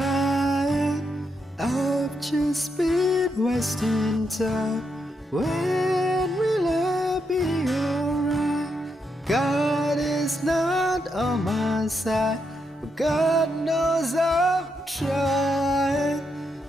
dying. I've just been wasting time. When will I be alright? God is not on my side, but God knows I'm trying.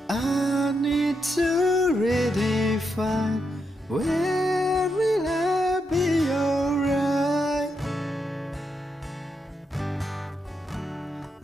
I need to redefine when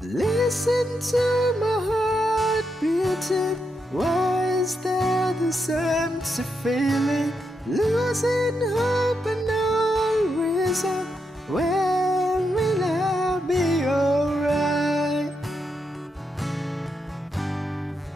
Listen to my heart beating. Why is there this empty feeling? Losing hope and no reason. When will I be alright?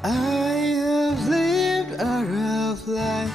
I have lived a rough life,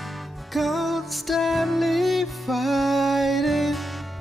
constantly fighting.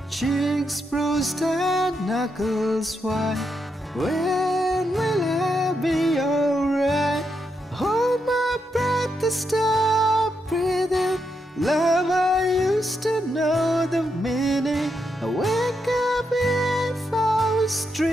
Cheeks bruised and knuckles white. When will I be alright? Hold my breath to stop breathing. Love, I used to know the meaning. I wake up if I was dreaming.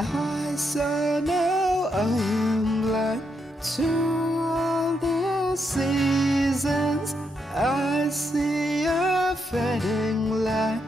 I saw now I am blind to all the seasons. I see a fading light.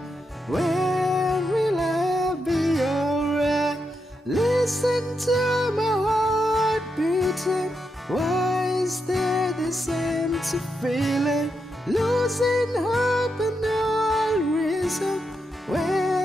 When will I be alright? Listen to my heart beating. Why is there this empty feeling? Losing hope and no reason. When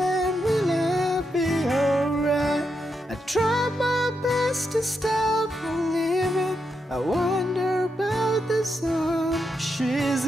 best to stop believing. I wonder about the song she's.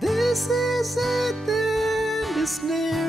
This is it, the end is near.